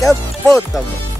que é foda, mano.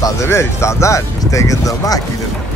Tá a ver? Isto a andar, a é grande máquina. Né?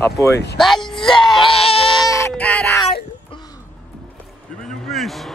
Ah, pois. Caralho! E vem o bicho!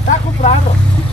Está comprado.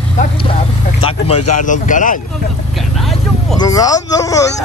Está comprado. Está com uma jarda do caralho? Caralho, moço. Não anda, moço!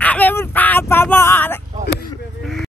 Ah, vamos para, para, bora.